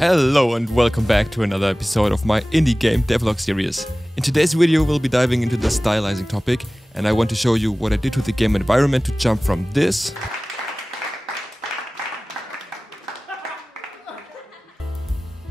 Hello and welcome back to another episode of my indie game devlog series. In today's video we'll be diving into the stylizing topic and I want to show you what I did to the game environment to jump from this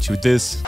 to this.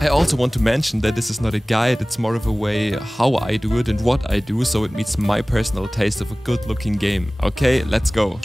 I also want to mention that this is not a guide, it's more of a way how I do it and what I do, so it meets my personal taste of a good looking game. Okay, let's go.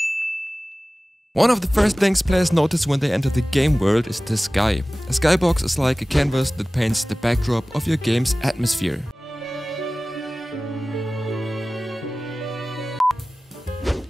One of the first things players notice when they enter the game world is the sky. A skybox is like a canvas that paints the backdrop of your game's atmosphere.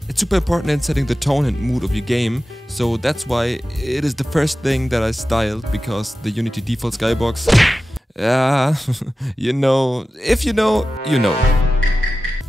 It's super important in setting the tone and mood of your game, so that's why it is the first thing that I styled, because the Unity default skybox... Yeah, you know, if you know, you know.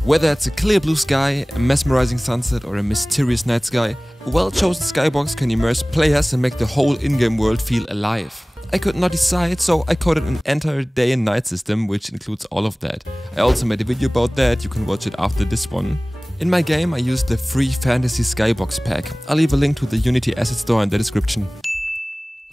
Whether it's a clear blue sky, a mesmerizing sunset or a mysterious night sky, a well-chosen skybox can immerse players and make the whole in-game world feel alive. I could not decide, so I coded an entire day and night system which includes all of that. I also made a video about that, you can watch it after this one. In my game I used the free Fantasy Skybox pack. I'll leave a link to the Unity asset store in the description.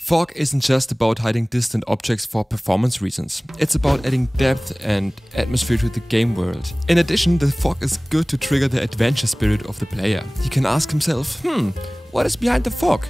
Fog isn't just about hiding distant objects for performance reasons. It's about adding depth and atmosphere to the game world. In addition, the fog is good to trigger the adventure spirit of the player. He can ask himself, hmm, what is behind the fog?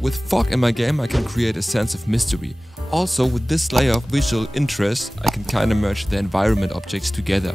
With fog in my game I can create a sense of mystery. Also, with this layer of visual interest, I can kinda merge the environment objects together.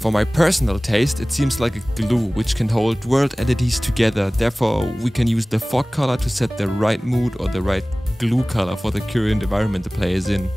For my personal taste, it seems like a glue which can hold world entities together, therefore we can use the fog color to set the right mood or the right glue color for the current environment the player is in.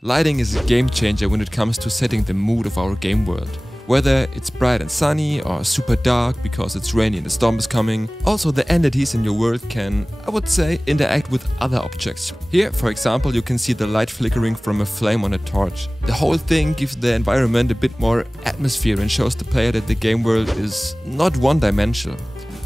Lighting is a game changer when it comes to setting the mood of our game world. Whether it's bright and sunny or super dark because it's rainy and a storm is coming. Also the entities in your world can, I would say, interact with other objects. Here, for example, you can see the light flickering from a flame on a torch. The whole thing gives the environment a bit more atmosphere and shows the player that the game world is not one-dimensional.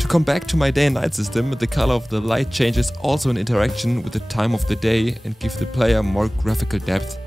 Come back to my day and night system, the color of the light changes also in interaction with the time of the day and give the player more graphical depth.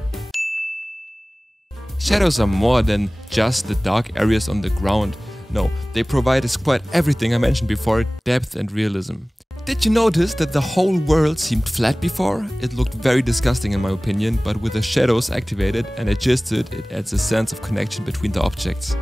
Shadows are more than just the dark areas on the ground. No, they provide us quite everything I mentioned before, depth and realism. Did you notice that the whole world seemed flat before? It looked very disgusting in my opinion, but with the shadows activated and adjusted, it adds a sense of connection between the objects.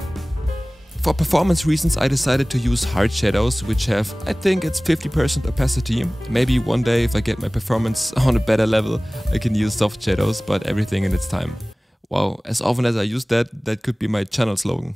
For performance reasons I decided to use hard shadows, which have, I think it's 50% opacity. Maybe one day if I get my performance on a better level, I can use soft shadows, but everything in its time. Wow, as often as I use that, that could be my channel slogan.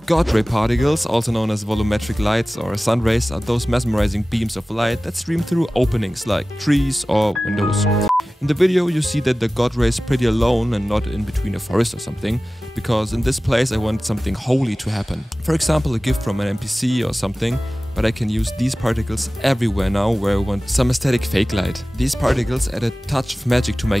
God ray particles, also known as volumetric lights or sun rays, are those mesmerizing beams of light that stream through openings like trees or windows. In the video you see that the God ray is pretty alone and not in between a forest or something, because in this place I want something holy to happen. For example a gift from an NPC or something, but I can use these particles everywhere now where I want some aesthetic fake light. These particles add a touch of magic to my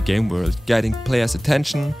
game world, guiding players' attention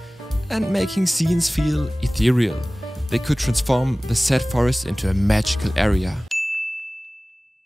and making scenes feel ethereal. They could transform the set forest into a magical area.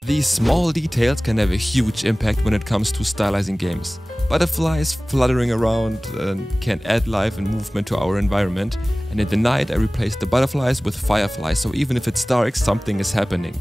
These small details can have a huge impact when it comes to stylizing games. Butterflies fluttering around uh, can add life and movement to our environment and in the night I replace the butterflies with fireflies so even if it's dark something is happening.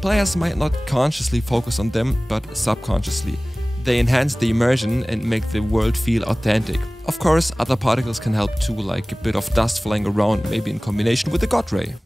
Players might not consciously focus on them, but subconsciously. They enhance the immersion and make the world feel authentic. Of course, other particles can help too, like a bit of dust flying around, maybe in combination with a God Ray.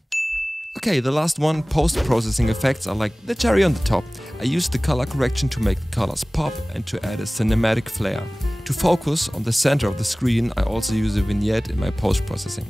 Okay, the last one, post-processing effects are like the cherry on the top. I use the color correction to make the colors pop and to add a cinematic flair. To focus on the center of the screen, I also use a vignette in my post-processing.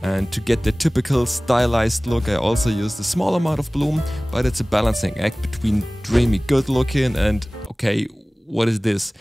And to get the typical stylized look I also used a small amount of bloom, but it's a balancing act between dreamy good looking and okay, what is this?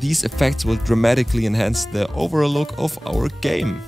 These effects will dramatically enhance the overall look of our game.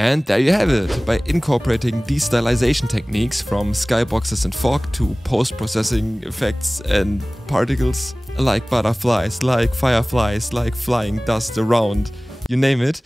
And there you have it! By incorporating these stylization techniques from skyboxes and fog to post-processing effects and particles, like butterflies, like fireflies, like flying dust around, you name it,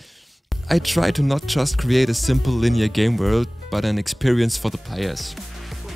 I try to not just create a simple linear game world, but an experience for the players.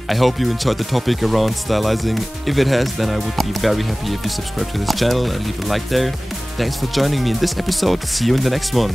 I hope you enjoyed the topic around stylizing. If it has, then I would be very happy if you subscribe to this channel and leave a like there. Thanks for joining me in this episode. See you in the next one.